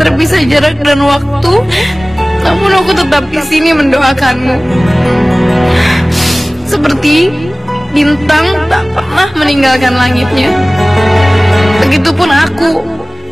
terpisah jarak dan waktu, namun aku tetap di sini mendoakanmu. Seperti bintang tak pernah meninggalkan langitnya. Begitupun aku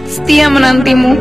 setia menantimu.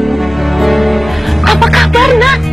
Apa kabar, Nak?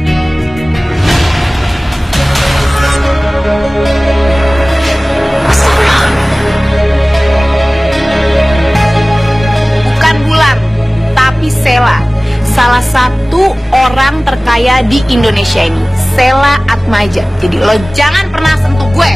Salah satu orang terkaya di Indonesia ini. Sela Atmaja. Jadi lo jangan pernah sentuh gue.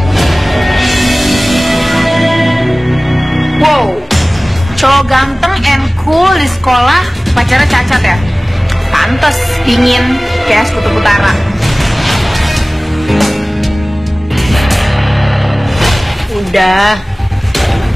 Wow, cowok ganteng and cool di sekolah pacarnya cacat ya? Pantes dingin kayak es kutub utara. Udah,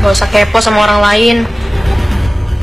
gak usah kepo sama orang lain.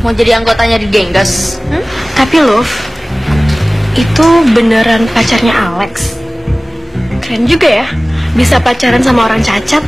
Mau jadi anggotanya di Genggas? Hmm? Tapi Love, itu beneran pacarnya Alex. Keren juga ya, bisa pacaran sama orang cacat.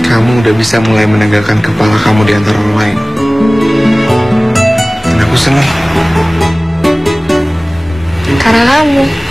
Kamu udah bisa mulai menegakkan kepala kamu di antara orang lain. Dan aku senang. Karena kamu.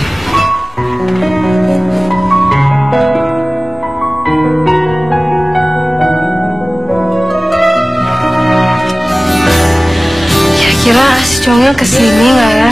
Si Congil ke sini nggak ya?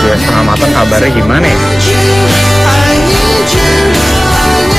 Dua setengah matang kabarnya gimana ya?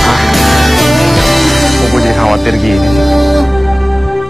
Ah, kok gue jadi khawatir gini?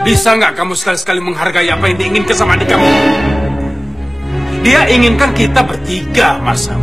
Bisa nggak kamu sekali-sekali menghargai apa yang diinginkan sama adik kamu? Dia inginkan kita bertiga, Marsa.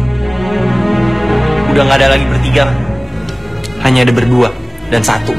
Udah nggak ada lagi bertiga. Hanya ada berdua dan satu.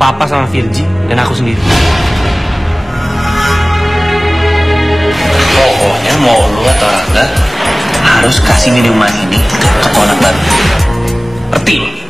Papa sama Virgi dan aku sendiri. Pokoknya mau lu atau Rangga harus kasih minuman ini ke anak baru. Ngerti?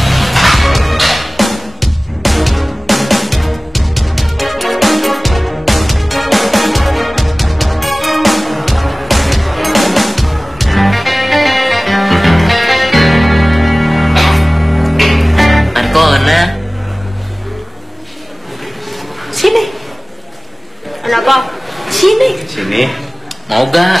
Mau gak?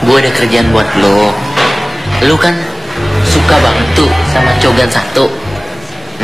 Gue ada kerjaan buat lo. Lo kan suka banget tuh sama cogan satu.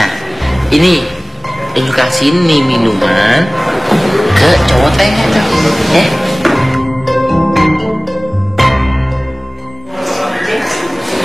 Nah, ini lu kasih nih minuman ke cowok teh ya.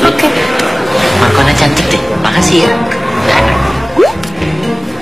Oke. Cantik deh. Makasih ya.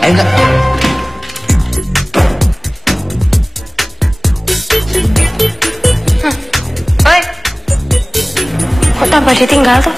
Ayo enggak? Tanpa ditinggal tuh?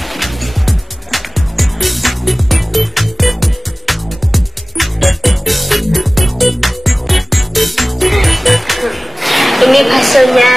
Ini baksonya.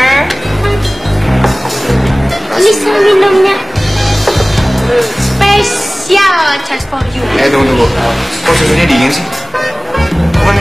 Bisa minumnya. Spesial just for you. Eh tunggu tunggu. Kok susunya dingin sih? Bukan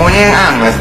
maunya yang hangat.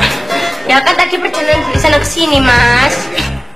Ya kan tadi perjalanan dari sana ke sini, Mas.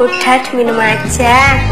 Udah diminum aja.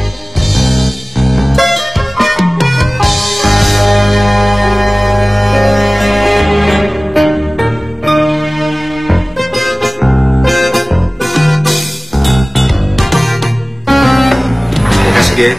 Ge.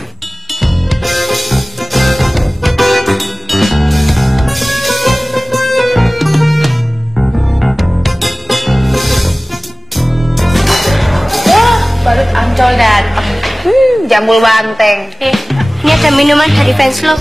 Balut ancol datang. Hmm, jambul banteng. Eh, ini ada minuman dari fans lo.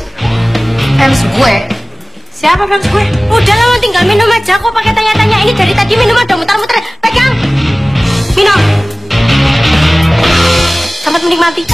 Fans gue. Siapa fans gue? Udah lah, lo tinggal minum aja. Kok pakai tanya-tanya ini dari tadi minuman udah muter-muter. Pegang. Minum. Selamat menikmati.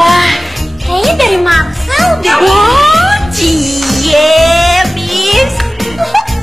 Wah, kayaknya dari Maxel deh. Oh, cie, bis.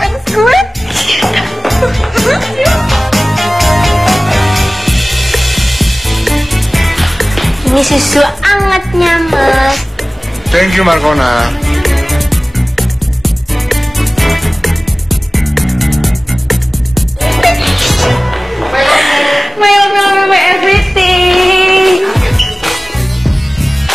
Fans gue. Ini susu angetnya, Mas. Thank you Markona.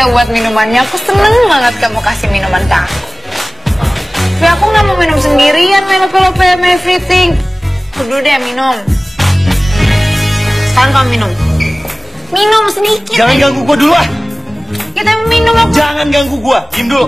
Ya buat minumannya. Aku seneng banget kamu kasih minuman ke aku. Tapi aku nggak mau minum sendirian, Mel, Lope, everything. Aku dulu deh minum. Sekarang kamu minum. Minum sedikit. Jangan ganggu gua dulu ah. Kita minum aku. Jangan ganggu gua. Diam dulu.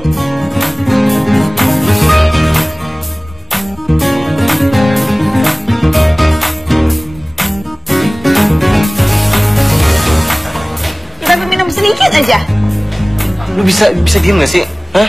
Lu bisa bisa diem gak sih? Hah?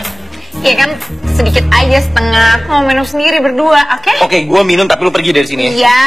Ya kan sedikit aja setengah. Aku mau minum sendiri berdua, oke? Oke, gua minum tapi lu pergi dari sini ya. Iya.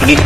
Pergi.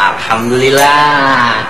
Alhamdulillah.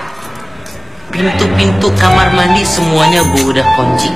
Pintu-pintu kamar mandi semuanya gue udah kunci.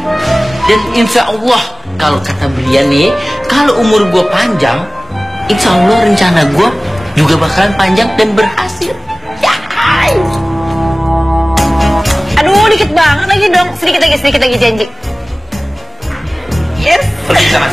Dan insya Allah kalau kata beliau nih, kalau umur gue panjang, insya Allah rencana gue juga bakalan panjang dan berhasil. Yahai! Aduh, dikit banget lagi dong. Sedikit lagi, sedikit lagi janji. Yes. Pergi sana.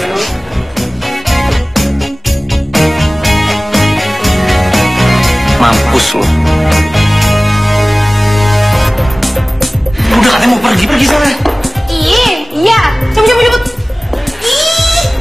Mampus lu. Udah katanya mau pergi, pergi sana. Iya, iya. Cepet, cepet, cepet.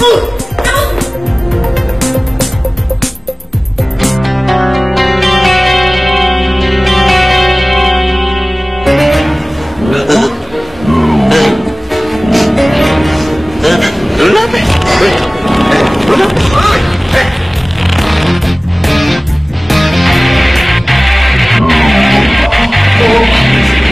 Ih,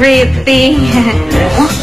everything.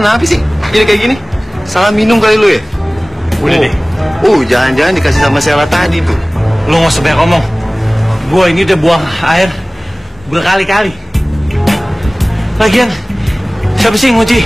kenapa sih? Jadi kayak gini? Salah minum kali lu ya? Udah deh. Uh, jangan-jangan dikasih sama Sela tadi tuh. Lu nggak usah banyak ngomong. Gua ini udah buang air berkali-kali. Lagian, siapa sih yang ngunci?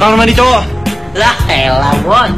Kalau mandi cowok. Lah elah Bon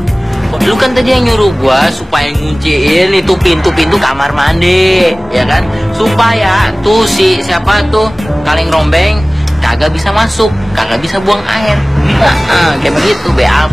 Lu kan tadi yang nyuruh gua supaya ngunciin itu pintu-pintu kamar mandi Ya kan Supaya tuh si siapa tuh Kaleng rombeng Kagak bisa masuk Kagak bisa buang air Nah, Kayak begitu BAB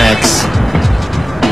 Next.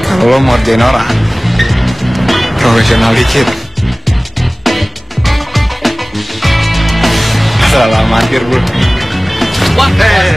Kalau lo mau ngerjain orang, profesional dikit. Salah mampir bro. Wah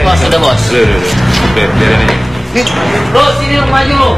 bos, Udah bos Udah, biarin Lo sini lo maju lo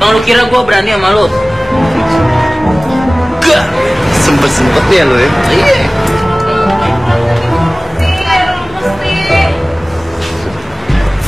Kalau lu kira gua berani sama lu Gak Sempet-sempetnya lo ya. Iya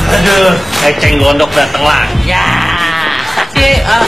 Aduh, eceng gondok datang lagi. Ya Si, ah.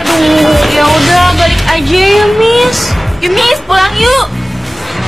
Aduh, ya udah balik aja ya, Miss. Yuk, Miss, pulang yuk.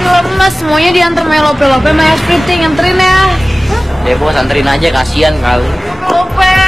Lemas, semuanya diantar sama Lope-Lope sama everything, anterin ya. Ya bos anterin aja kasihan kali Lope,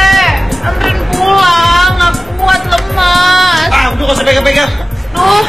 Anterin pulang, nggak kuat lemas. Ah, udah gak usah pegang-pegang. Duh,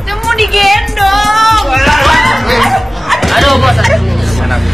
saya mau digendong. Aduh, bos.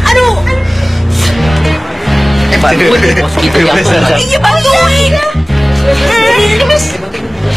Aduh, Eh, bantuin bos gitu ya. iya bantuin. Ini mis.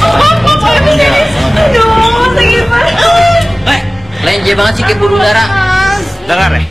Aduh, sakit banget. Lenje banget sih kayak buru darah. Dengar ya.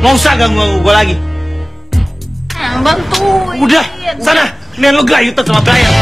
Nggak usah ganggu gue lagi. bantuin. Udah, sana. Nih lu gayutan sama Brian.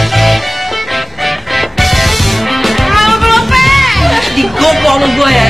Digopong lu gue ya.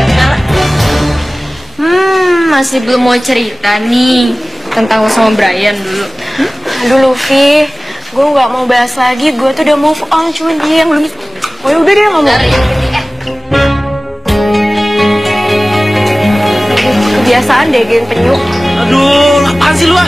Hmm, masih belum mau cerita nih tentang lo sama Brian dulu. Aduh Luffy, gue nggak mau bahas lagi. Gue tuh udah move on, cuma dia yang belum. Oh ya udah deh ngomong. Kebiasaan deh geng penyu. Aduh, apaan sih lu ah?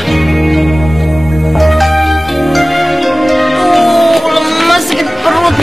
Oh, lemas sakit perut.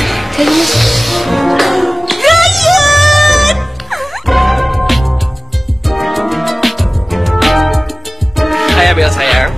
Abel sayang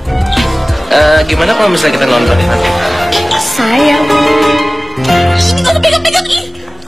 Eh, Gimana kalau misalnya kita nonton ya nanti? Sayang.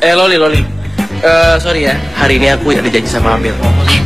Eh Loli, Loli Eh, Sorry ya, hari ini aku ada janji sama Abel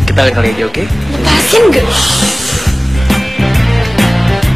Kita lain kali aja, oke? Lepasin gak?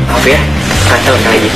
Maaf ya, kacau kali aja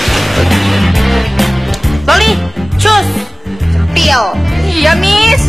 Loli, cus. Pil. Iya, Miss.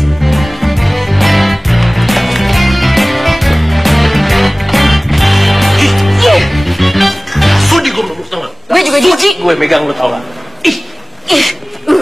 Sudi gue meluk tau gak? Gue juga jijik. Gue megang lu tau gak? Ih,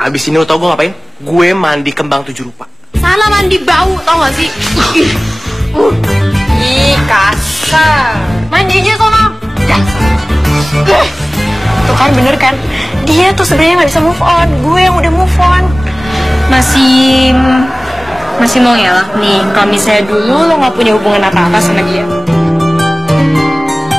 Abis ini lu tau gue ngapain? Gue mandi kembang tujuh rupa Salah mandi bau, tau gak sih? Ih, uh. Ih, kasar. Mandi aja sono. Tuh kan bener kan? Dia tuh sebenarnya nggak bisa move on. Gue yang udah move on. Masih masih mau ngelak nih kalau misalnya dulu lo nggak punya hubungan apa-apa sama dia.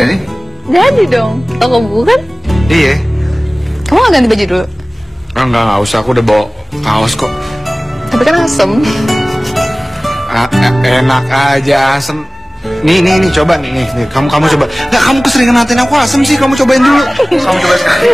Gak sih? Jadi dong. Toko buku kan? Iya. Kamu gak ganti baju dulu? Oh, enggak, enggak usah. Aku udah bawa kaos kok. Tapi kan asem. Ah, eh, enak aja asem. Nih, nih, nih, coba nih, nih, nih. Kamu, kamu coba. Nggak, kamu keseringan ngatain aku asem sih. Kamu cobain dulu. Kamu coba sekali.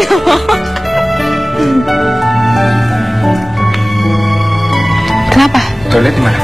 Kenapa? Toilet di mana?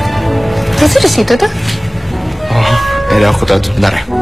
Terus di situ tuh. Oh, ya udah aku tahu sebentar ya.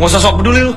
Nggak usah sok peduli lu.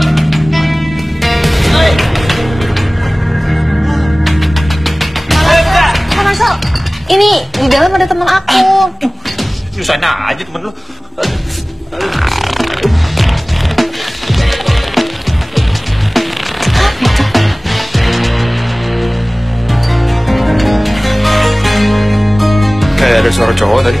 Ada suara cowok tadi.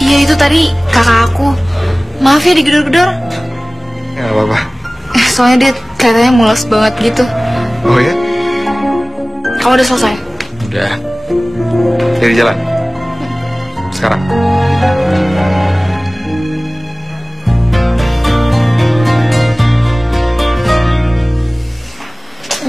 Iya itu tadi kakak aku. Maaf ya digedor-gedor. Ya, nggak apa-apa. Eh, soalnya dia kelihatannya mules banget gitu. Oh ya? Kamu udah selesai? Udah. Jadi jalan. Sekarang.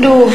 Aduh,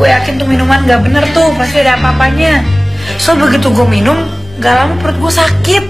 gue yakin tuh minuman gak bener tuh, pasti ada apa-apanya. So begitu gue minum, gak lama perut gue sakit.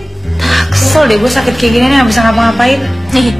Kesel deh gue sakit kayak gini nih gak bisa ngapa-ngapain. Nih,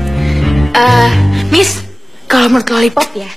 eh, Miss, kalau menurut Lollipop ya,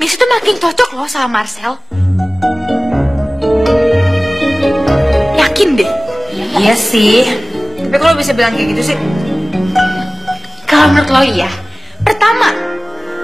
Miss itu makin cocok loh sama Marcel. Yakin deh. Iya sih, tapi kalau bisa bilang kayak gitu sih, Kalau menurut lo ya, Pertama,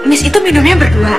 Miss itu minumnya berdua.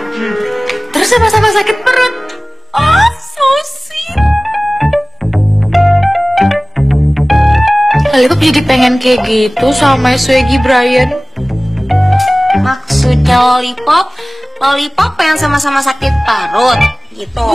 Terus sama-sama sakit perut. Oh, so sweet. Lollipop jadi pengen kayak gitu sama Swaggy Brian. Maksudnya lollipop, lollipop yang sama-sama sakit parut, gitu.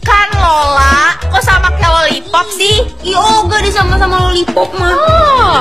Bukan Lola, kok sama kayak Lollipop sih? Yoga di sama-sama lollipop mah. Oh,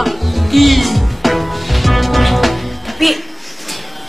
Tapi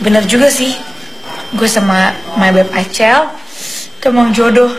bener juga sih. Gue sama My Babe Acel itu emang jodoh.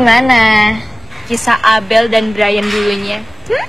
Gimana kisah Abel dan Brian dulunya? Hmm?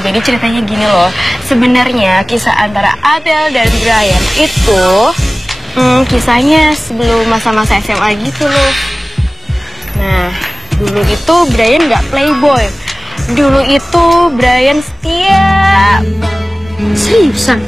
Jadi ceritanya gini loh, sebenarnya kisah antara Abel dan Brian itu hmm, kisahnya sebelum masa-masa SMA gitu loh. Nah, dulu itu Brian nggak playboy. Dulu itu Brian setia. Seriusan?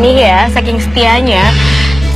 Nih ya, saking setianya,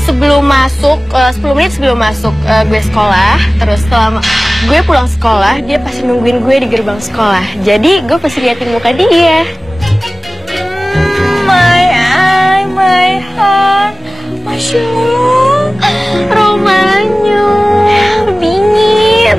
sebelum masuk, eh, 10 menit sebelum masuk eh, gue sekolah, terus setelah gue pulang sekolah, dia pasti nungguin gue di gerbang sekolah. Jadi gue pasti liatin muka dia. My eye, my heart, Masya Allah, Romanyo, bingit.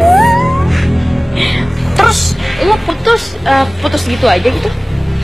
Terus lo putus, eh, putus gitu aja gitu?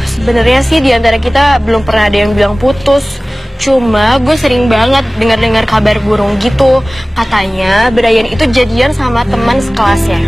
Sebenarnya sih di antara kita belum pernah ada yang bilang putus. Cuma gue sering banget dengar-dengar kabar burung gitu. Katanya Brian itu jadian sama teman sekelasnya.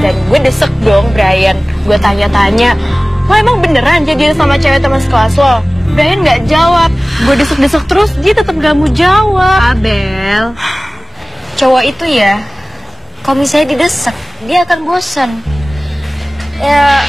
Dan gue desek dong Brian. Gue tanya-tanya, lo emang beneran jadian sama cewek teman sekelas lo? Brian nggak jawab. Gue desek-desek terus, dia tetap gak mau jawab. Abel, cowok itu ya, kalau misalnya didesak, dia akan bosan. Ya,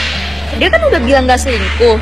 dia kan udah bilang gak selingkuh.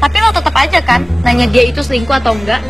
Tapi lo tetap aja kan nanya dia itu selingkuh atau enggak?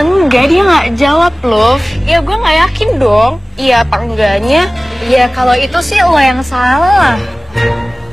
Enggak, dia nggak jawab loh. Ya gue nggak yakin dong. Iya apa enggaknya? Ya kalau itu sih lo yang salah.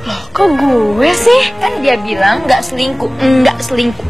Loh, kok gue sih? Kan dia bilang nggak selingkuh, enggak selingkuh.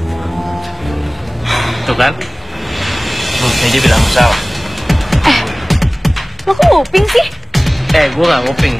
Tuh kan? Hmm, dia bilang salah. Lo kok nguping sih? Eh, gue gak nguping.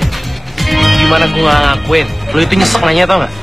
Gimana gue gak ngakuin? Lo itu nyesek nanya tau gak?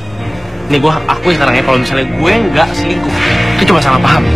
Nih gue akuin sekarang ya kalau misalnya gue nggak selingkuh, itu cuma salah paham.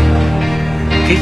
Oke?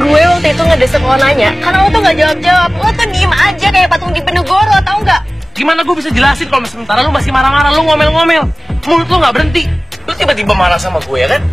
Gue waktu itu ngedesek lo nanya, karena lo tuh nggak jawab-jawab. Lo tuh diem aja kayak patung di Penegoro, tau nggak? Gimana gue bisa jelasin kalau sementara lu masih marah-marah, lu ngomel-ngomel, mulut lu nggak berhenti. Lu tiba-tiba marah sama gue ya kan?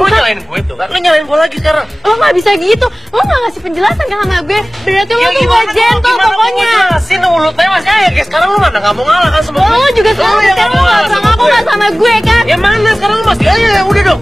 Lu nyalain gue tuh kan? Lu nyalain gue lagi sekarang. Lo nggak bisa gitu. Lo nggak ngasih penjelasan kan sama gue. Berarti lo tuh nggak gentle gimana gue pokoknya. mau jelasin mulutnya masih aja kayak sekarang lu mana nggak mau ngalah kan sama gue? Lo juga sekarang lo mau nggak ngalah pernah ngaku nggak sama gue kan? Ya mana sekarang lu masih aja ya udah dong.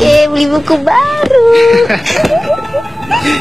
Eh beli buku baru.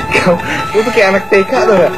Kamu, lu tuh kayak anak TK tuh gak?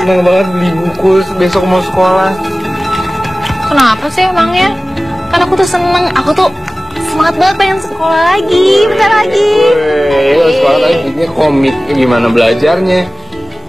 Senang banget beli buku besok mau sekolah. kenapa sih emangnya? Kan aku tuh seneng, aku tuh semangat banget pengen sekolah lagi, bentar lagi. Weh, sekolah tadi belinya komik, gimana belajarnya?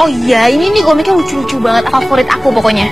Oh iya, ini nih komiknya lucu-lucu banget, favorit aku pokoknya.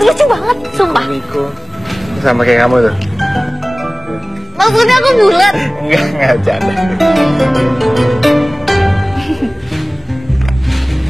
Lucu banget, sumpah. Miko, sama kayak kamu tuh. Maksudnya aku bulat. Enggak, enggak canda.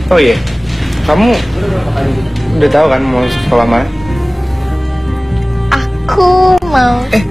Oh iya, kamu udah tahu kan mau sekolah mana? Aku mau. Eh,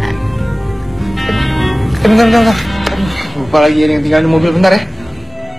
bentar, bentar, bentar. Aduh, lupa lagi ada yang tinggal di mobil bentar ya.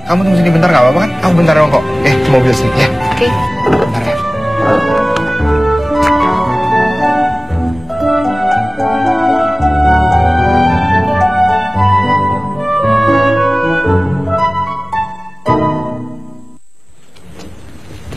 Kamu tunggu sini bentar nggak apa-apa kan? Aku bentar dong kok. Eh, ke mobil sini ya. Oke. Bentar ya.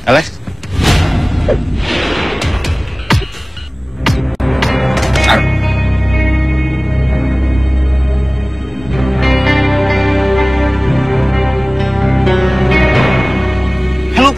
Alex?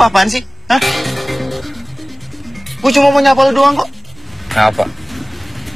Apa-apaan sih? Hah? Gue cuma mau nyapa lu doang kok. Kenapa?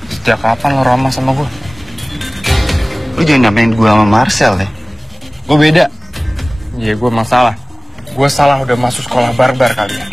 Sejak kapan lo ramah sama gue? Lu jangan nyamain gue sama Marcel deh. Gue beda. Iya, gue masalah. Gue salah udah masuk sekolah barbar kali ya.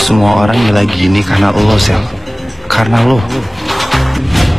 Semua orang nilai gini karena lo, Sel. Karena lo.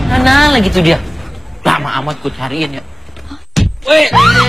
Mana lagi tuh dia? Lama amat gue cariin ya. Weh. Lo?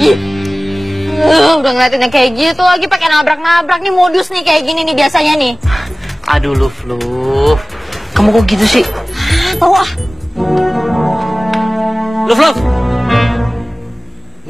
Ih. Uh, udah ngeliatinnya kayak gitu lagi pakai nabrak-nabrak nih modus nih kayak gini nih biasanya nih. Aduh Luf, Luf. Kamu kok gitu sih? Tahu ah. Luf, Luf.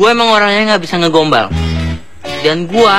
Gue emang orangnya nggak bisa ngegombal. Dan gue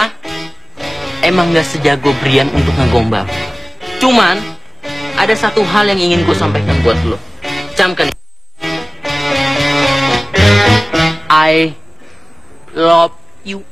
emang nggak sejago Brian untuk ngegombal. Cuman ada satu hal yang ingin gue sampaikan buat lo. Camkan. I love you.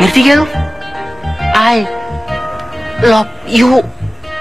Ngerti gak lo? I love you.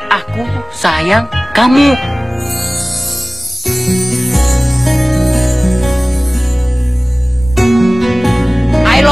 Aku sayang kamu.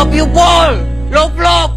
Love you, Paul. Love, love.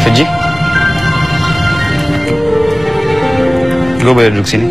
Feji? Gue boleh duduk sini?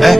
Eh.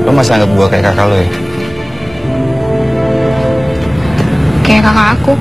Lo masih anggap gue kayak kakak lo ya? Kakak aku.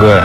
Gue,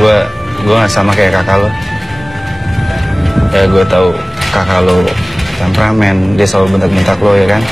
gue, gue gak sama kayak kakak lo. Ya gue tahu kakak lo temperamen, dia selalu bentak-bentak lo ya kan.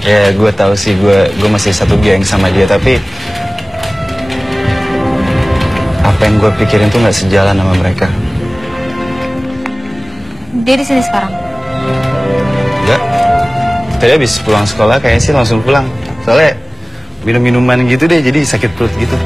Ya gue tahu sih gue, gue masih satu geng sama dia tapi apa yang gue pikirin tuh nggak sejalan sama mereka. Dia di sini sekarang. Tadi habis pulang sekolah kayaknya sih langsung pulang. Soalnya minum-minuman gitu deh jadi sakit perut gitu.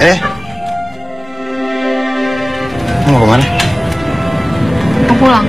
Eh. Lu mau ke mana? Mau pulang.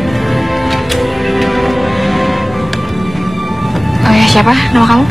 Oh ya, siapa nama kamu?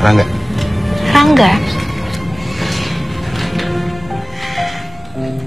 Rangga. Rangga.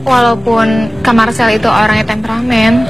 Walaupun Kak Marcel itu orangnya temperamen,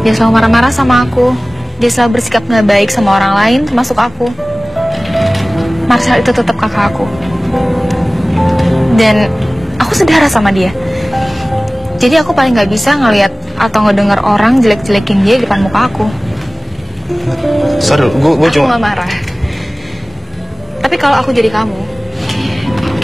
dia selalu marah-marah sama aku. Dia selalu bersikap nggak baik sama orang lain, termasuk aku. Marcel itu tetap kakak aku. Dan aku sedara sama dia. Jadi aku paling nggak bisa ngelihat atau ngedengar orang jelek-jelekin dia di depan muka aku. Sorry, gue gue Aku cuma nggak marah. Tapi kalau aku jadi kamu,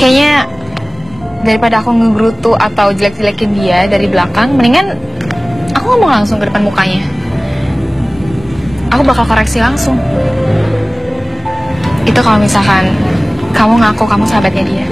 kayaknya daripada aku ngegerutu atau jelek-jelekin dia dari belakang, mendingan aku ngomong langsung ke depan mukanya. Aku bakal koreksi langsung. Itu kalau misalkan kamu ngaku kamu sahabatnya dia.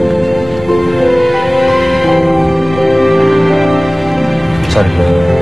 sorry.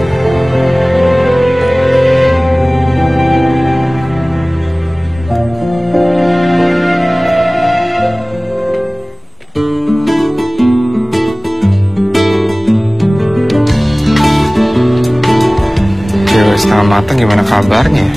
Cewek setengah matang gimana kabarnya? ya?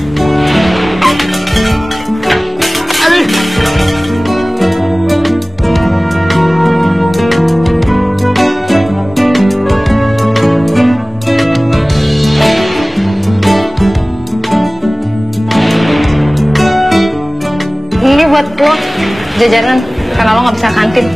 Ini buat lo jajanan karena lo nggak bisa kantin.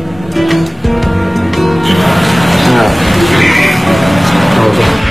Itu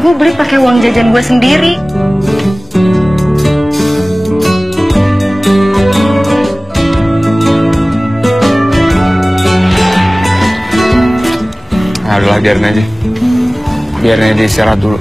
gue beli pakai uang jajan gue sendiri. Nah, udahlah biarin aja. Biarin aja dia istirahat dulu.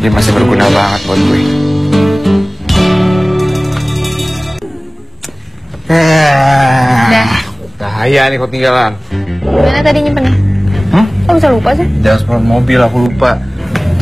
Dia masih berguna banget buat gue. Dah. Bahaya nih kau tinggalan. Gimana tadi nyimpennya? Kok bisa lupa sih? Semprot mobil, aku lupa.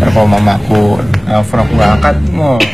Ntar kalau mama aku nelfon aku nggak angkat, mau.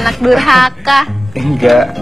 Anak durhaka. Enggak,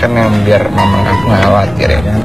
kan yang biar mama aku nggak khawatir ya kan.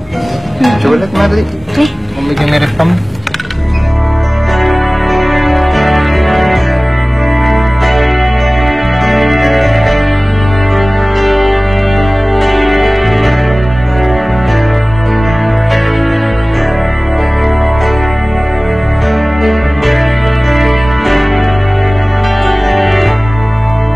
Coba lihat Marli. Nih. Komiknya mirip kamu.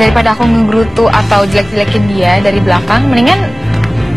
Daripada aku ngegrutu atau jelek-jelekin dia dari belakang, mendingan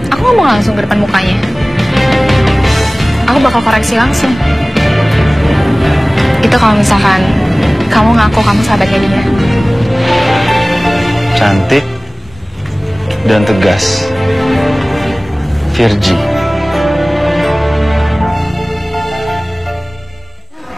aku ngomong langsung ke depan mukanya. Aku bakal koreksi langsung. Itu kalau misalkan kamu ngaku kamu sahabatnya dia. Cantik dan tegas. Virgi.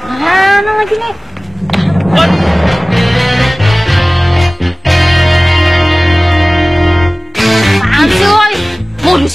Mana lagi nih?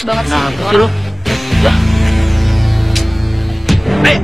Modus banget sih. Nah, sih lu. Ya. Eh.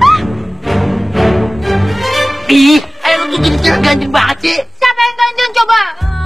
Ih, ayo lu tuh jadi cewek ganjil banget sih. Siapa yang ganjil coba?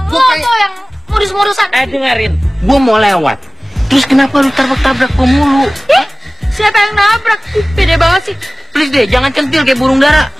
Lo kayak- tuh yang modus-modusan. Eh dengerin, gua mau lewat. Terus kenapa lu tabrak-tabrak gua mulu? Ih, siapa yang nabrak? Pede banget sih. Please deh, jangan centil kayak burung dara.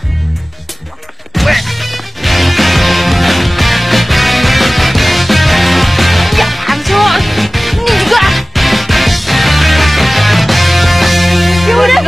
Ya, sih lo? Ini juga.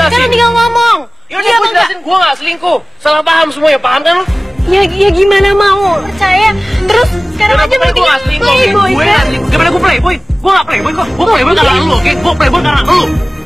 Ya udah, sekarang tinggal ngomong. Yaudah, gua jelasin gua gak selingkuh. Salah paham semua ya, paham kan lu? Ya, ya gimana mau? Percaya. Terus sekarang aja berarti selingkuh, oke? playboy Gue kan? gak selingkuh. Gimana gua playboy? Gua gak playboy kok. Gua playboy karena lu, oke? Gua playboy karena lu.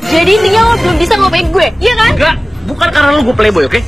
Jadi intinya lo belum bisa ngopain gue, iya kan? Enggak, bukan karena lu gua playboy, oke?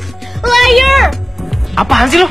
Liar! Apaan sih lu?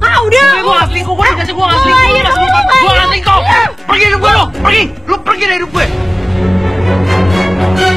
Ah udah. Pokoknya gua gak selingkuh, gua udah kasih gua gak selingkuh, Liar, gua gak selingkuh, liar. gua gak selingkuh. Pergi hidup gue lu, pergi, lu pergi dari hidup gue.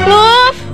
Love.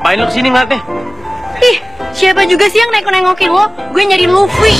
Ngapain lu ke sini ngeliatnya? Ih, siapa juga sih yang nengok-nengokin lo? Gue nyari Luffy.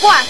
Puas.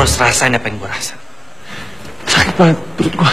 Baru harus rasain apa yang gue rasa. Sakit banget perut gue.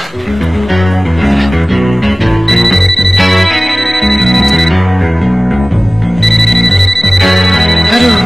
Aduh,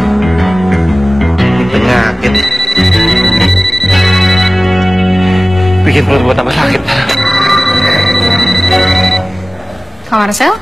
ini penyakit. Bikin perut gue tambah sakit. Kak Marcel?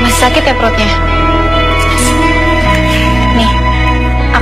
Masih sakit ya perutnya?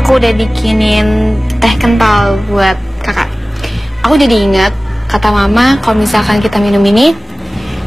Aku udah bikinin teh kental buat kakak. Aku jadi ingat kata mama kalau misalkan kita minum ini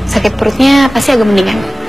sakit perutnya pasti agak mendingan.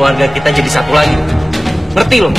Keluarga kita jadi satu lagi. Ngerti lo?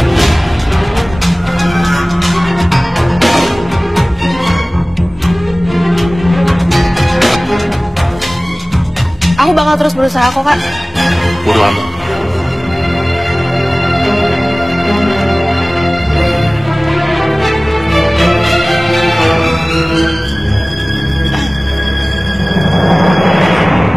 Aku bakal terus berusaha kok kak. Bodo amat.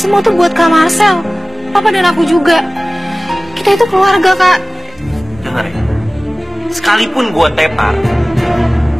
Semua tuh buat Kak Marcel. Papa dan aku juga. Kita itu keluarga, Kak. Dengar ya. Sekalipun gua tepar,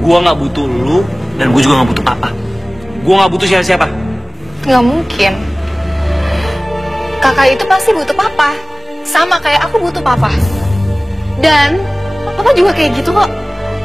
gua nggak butuh lu dan gua juga nggak butuh papa. Gua nggak butuh siapa-siapa. Nggak mungkin. Kakak itu pasti butuh papa. Sama kayak aku butuh papa. Dan papa juga kayak gitu kok.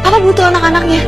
Papa butuh anak-anaknya.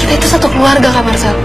Kita itu satu keluarga, Kak Marcel.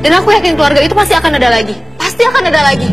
Dan aku yakin keluarga itu pasti akan ada lagi. Pasti akan ada lagi.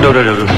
Udah, udah, udah, udah.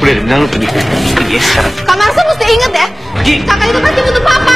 Udah, udah, lu pergi. Pergi ya sekarang. Kak Marcel mesti inget ya. Pergi. Kakak itu pasti butuh papa.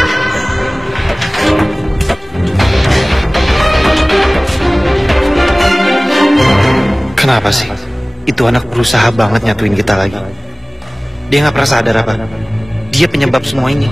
Kenapa sih? Itu anak berusaha banget nyatuin kita lagi. Dia nggak pernah sadar apa? Dia penyebab semua ini.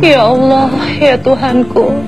Ya Allah, ya Tuhanku,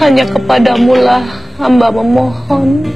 hanya kepadamulah hamba memohon,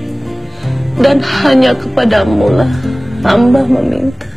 dan hanya kepadamulah hamba meminta.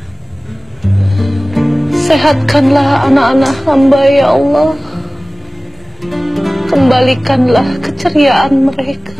Sehatkanlah anak-anak hamba ya Allah, kembalikanlah keceriaan mereka.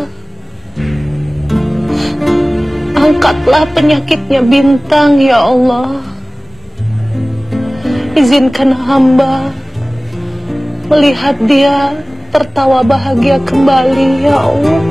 Angkatlah penyakitnya bintang ya Allah. Izinkan hamba melihat dia tertawa bahagia kembali, ya Allah.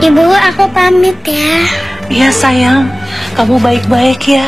Ibu, aku pamit ya. Iya sayang, kamu baik-baik ya.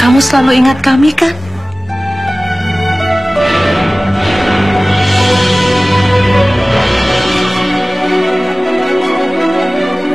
Kamu selalu ingat kami kan?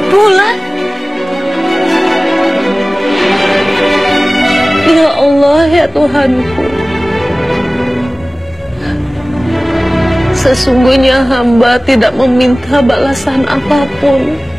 Bulan, Ya Allah, ya Tuhanku. Sesungguhnya hamba tidak meminta balasan apa pun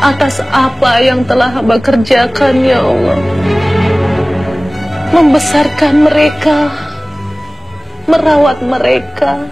atas apa yang telah hamba kerjakan, ya Allah. Membesarkan mereka, merawat mereka,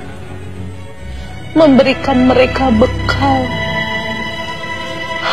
memberikan mereka bekal.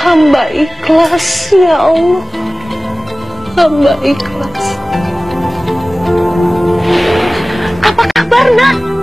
Hamba ikhlas, ya Allah. Hamba ikhlas. Apa kabar, Nak?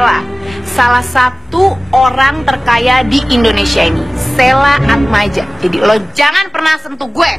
Sela. Salah satu orang terkaya di Indonesia ini. Sela Atmaja. Jadi lo jangan pernah sentuh gue.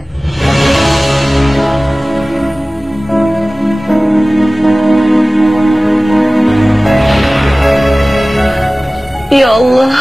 Ya Allah,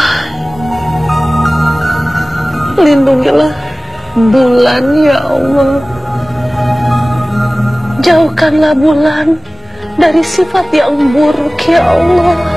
lindungilah bulan ya Allah. Jauhkanlah bulan dari sifat yang buruk ya Allah.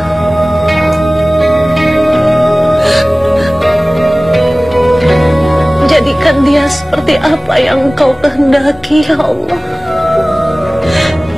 Jadikan dia seperti apa yang engkau kehendaki ya Allah.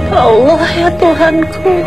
Ya Allah ya Tuhanku.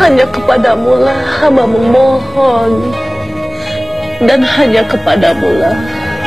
Hanya kepadamulah hamba memohon dan hanya kepadamulah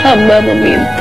hamba meminta.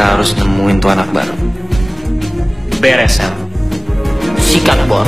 Kita harus nemuin tuh anak baru. Beres. Sikat bor.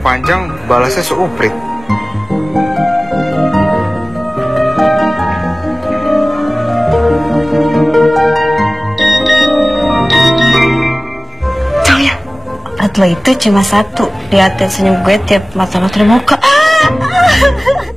Panjang-panjang balasnya seuprit Julia, lo itu cuma satu. Liatin senyum gue tiap mata-mata di muka. Bintang.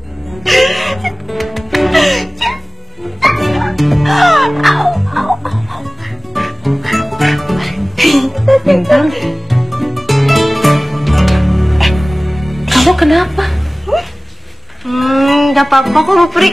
Gak apa-apa kok, Bu Pri.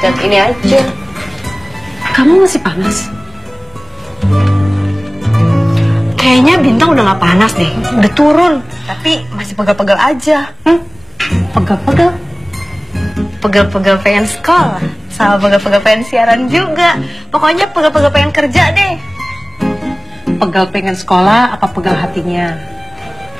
Lihat ini aja. Kamu masih panas? Kayaknya bintang udah gak panas deh. Udah turun. Tapi masih pegal-pegal aja. Hmm? Pegal-pegal? Pegal-pegal pengen sekolah. Sama pegal-pegal pengen siaran juga. Pokoknya pegal-pegal pengen kerja deh. Pegal pengen sekolah apa pegal hatinya?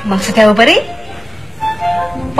Maksudnya Bu Pri?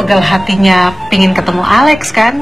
Pegal hatinya pingin ketemu Alex kan?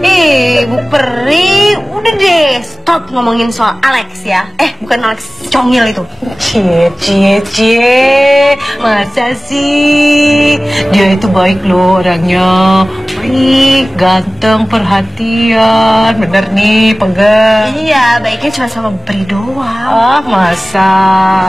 Eh, Bu Peri, udah deh, stop ngomongin soal Alex ya. Eh, bukan Alex, Congil itu. Cie, cie, cie. Masa sih? Dia itu baik loh orangnya. Baik, ganteng, perhatian. Bener nih, pegal. Iya, baiknya cuma sama Peri doang. Ah, masa?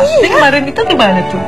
Ini kemarin itu gimana tuh?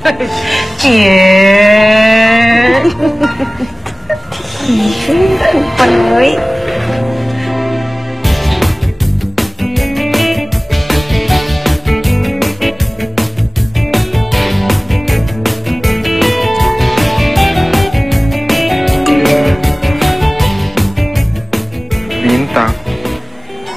Bintang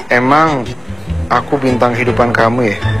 emang aku bintang kehidupan kamu ya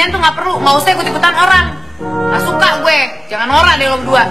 begini-beginian tuh nggak perlu. Nggak usah ikut-ikutan orang. Nggak suka gue. Jangan norak deh lo berdua.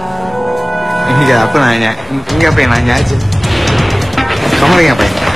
Enggak, aku nanya. Enggak pengen nanya aja. Kamu lagi ngapain?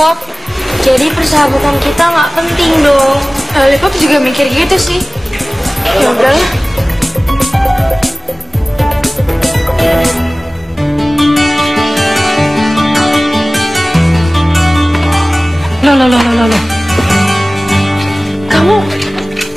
Lollipop, jadi persahabatan kita nggak penting dong. Lollipop juga mikir gitu sih. Ya udahlah. Loh, loh, loh, loh, loh. Kamu,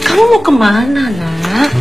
kamu mau ke mana, nak?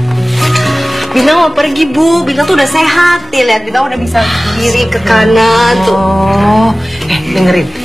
Bintang mau pergi bu, Bintang tuh udah sehat nih lihat Bintang udah bisa kiri ke kanan tuh. Oh, eh dengerin.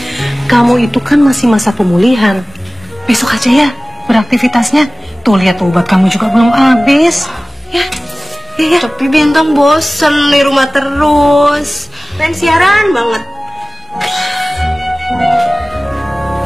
Kamu itu kan masih masa pemulihan. Besok aja ya beraktivitasnya. Tuh lihat obat kamu juga belum habis. Ya, ya, ya. Tapi Bintang bosen di rumah terus. Pengen siaran banget.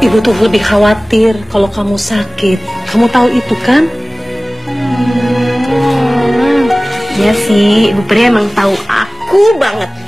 Ibu tuh lebih khawatir kalau kamu sakit. Kamu tahu itu kan? Ya sih, Ibu Peri emang tahu aku banget.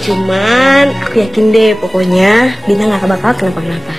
Cuman aku yakin deh pokoknya Bina gak bakal kenapa-kenapa.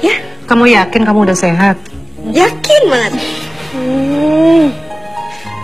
Ya, Kamu yakin kamu udah sehat? yakin banget. Hmm.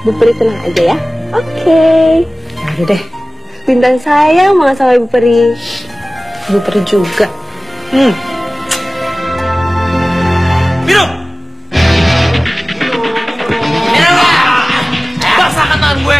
Bu Peri tenang aja ya. Oke. Ya udah deh. Bintang sayang banget sama Ibu Peri. Ibu Peri juga. Hmm. Minum! Minum! Basahkan tangan gue!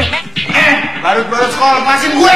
Barut-barut sekolah, lepasin gue!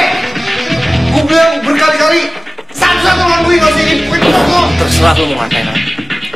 Gue bilang berkali-kali, satu-satu lawan gue gak usah gue toko. Terserah lu mau ngapain apa.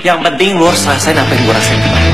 Yang penting lu harus rasain apa yang gue rasain kemarin.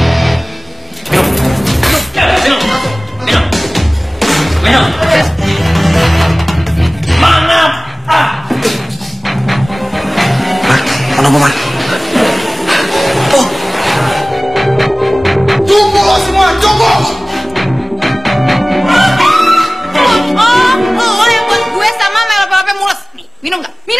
Minum! Minum! Minum! Minum! Mangap! Ah! Mana Mama?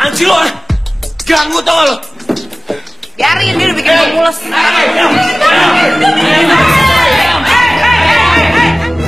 Apa-apaan sih lo? Ganggu tau gak lo? Biarin, dia udah bikin gue mules.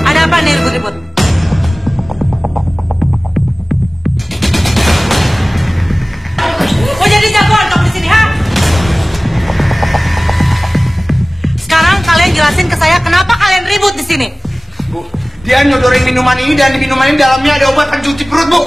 Ada apa nih ribut-ribut? Kok jadi jagoan kamu di sini, ha? Sekarang kalian jelasin ke saya kenapa kalian ribut di sini. Bu, dia nyodorin minuman ini dan di minuman ini dalamnya ada obat pencuci perut, Bu.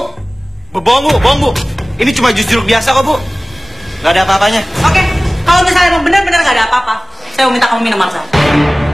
Bu, Bohong bu, bohong bu. Ini cuma jus jeruk biasa kok bu. Gak ada apa-apanya. Oke, kalau misalnya benar-benar gak ada apa-apa, saya mau minta kamu minum Marcel.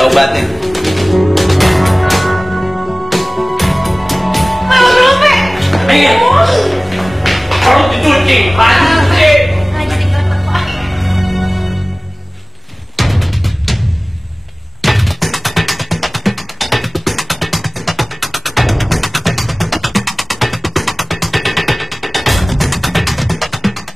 Ada obatnya. Pengen. Harus dicuci.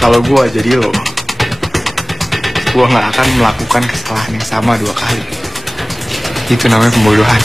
Kalau gue jadi lo, gue nggak akan melakukan kesalahan yang sama dua kali. Itu namanya pembodohan.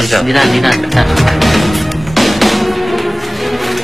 Sel. Dinan, Dinan.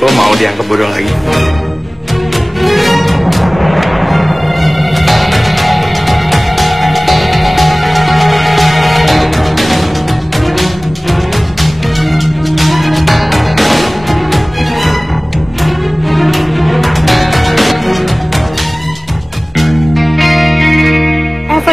Lo mau dianggap bodoh lagi?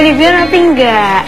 Dibilang nanti enggak?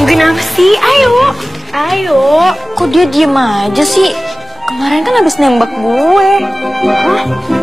Mungkin apa sih? Ayo. Ayo. Kok dia diem aja sih? Kemarin kan habis nembak gue. Hah?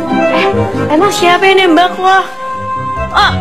Emang siapa yang nembak lo? Oh.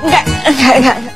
Enggak, enggak, enggak. enggak.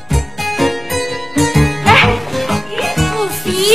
Eh, Luffy.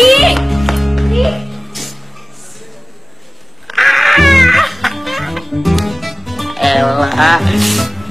Elah,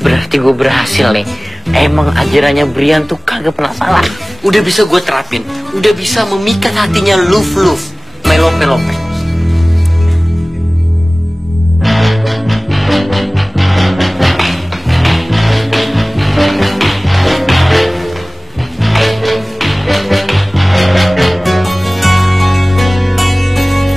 berarti gue berhasil nih. Emang ajarannya Brian tuh kagak pernah salah. Udah bisa gue terapin. Udah bisa memikat hatinya Luf Luf. Melope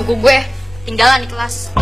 buku gue. Tinggalan di kelas.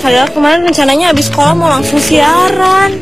Padahal kemarin rencananya habis sekolah mau langsung siaran.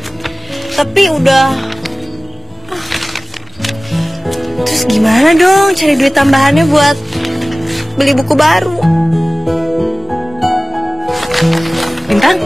Tapi udah Terus gimana dong cari duit tambahannya buat beli buku baru? Bintang,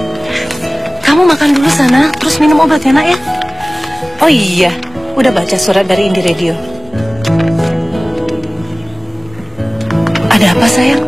kamu makan dulu sana, terus minum obat ya nak ya. Oh iya, udah baca surat dari Indi Radio. Ada apa sayang?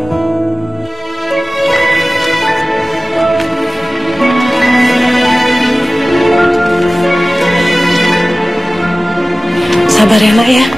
Sabar ya nak ya.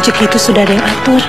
Rezeki itu sudah ada yang atur.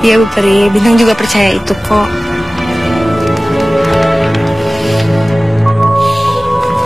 Iya Bu Peri, Bintang juga percaya itu kok.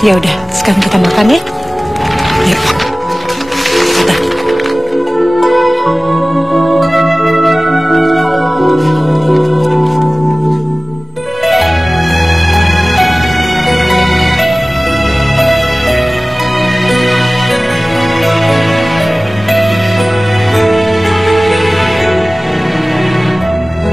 Ya udah, sekarang kita makan ya. Yuk.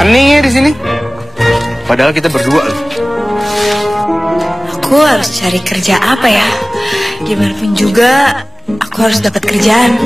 Hening ya di sini. Padahal kita berdua loh. Aku harus cari kerja apa ya? Gimana pun juga, aku harus dapat kerjaan.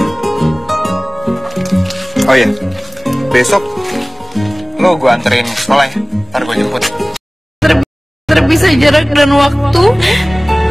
Oh iya, besok lo gue anterin ke sekolah ya. Ntar gue jemput. Terpisah jarak dan waktu,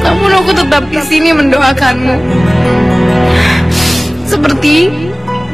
namun aku tetap di sini mendoakanmu. Seperti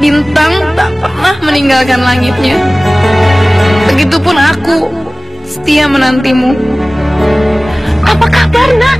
bintang tak pernah meninggalkan langitnya. Begitupun aku setia menantimu. Apa kabar, Nak?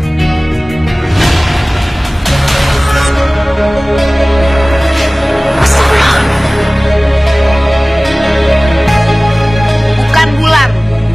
Bukan bulan,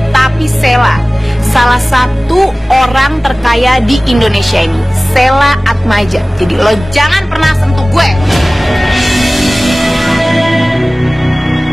tapi Sela. Salah satu orang terkaya di Indonesia ini. Sela Atmaja. Jadi lo jangan pernah sentuh gue.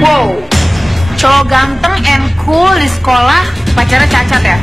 Wow, cowok ganteng and cool di sekolah pacarnya cacat ya?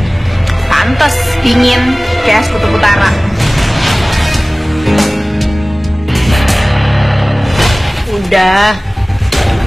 Pantes, dingin, kayak es kutub utara. Udah,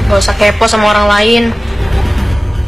gak usah kepo sama orang lain.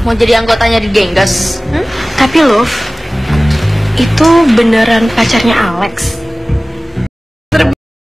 Mau jadi anggotanya di genggas. Hmm? Tapi Love, itu beneran pacarnya Alex.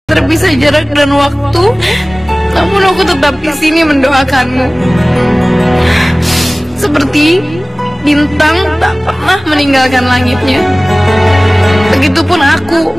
Terpisah jarak dan waktu, namun aku tetap di sini mendoakanmu. Seperti bintang tak pernah meninggalkan langitnya. Begitupun aku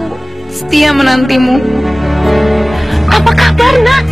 setia menantimu. Apa kabar, Nak?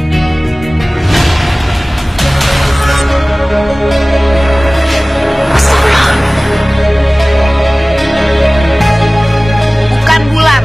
Bukan bulan,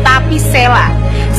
tapi Sela.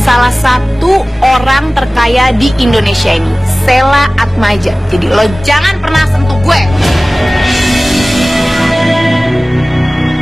Salah satu orang terkaya di Indonesia ini. Sela Atmaja. Jadi lo jangan pernah sentuh gue.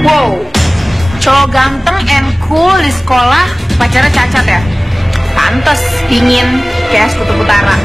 Wow, cowok ganteng and cool di sekolah pacarnya cacat ya? Pantes, dingin, kayak kutub utara.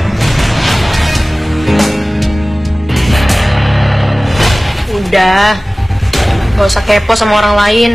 Udah, gak usah kepo sama orang lain.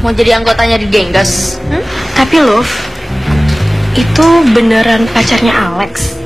Mau jadi anggotanya di genggas. Hmm? Tapi Love, itu beneran pacarnya Alex.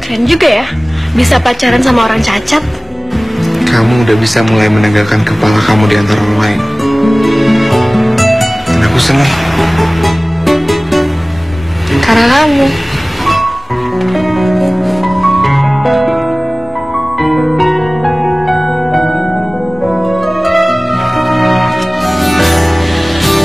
Keren juga ya, bisa pacaran sama orang cacat. Kamu udah bisa mulai menegakkan kepala kamu di antara orang lain. Dan aku senang. Karena kamu.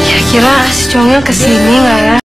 Kira-kira si Congil ke sini nggak ya?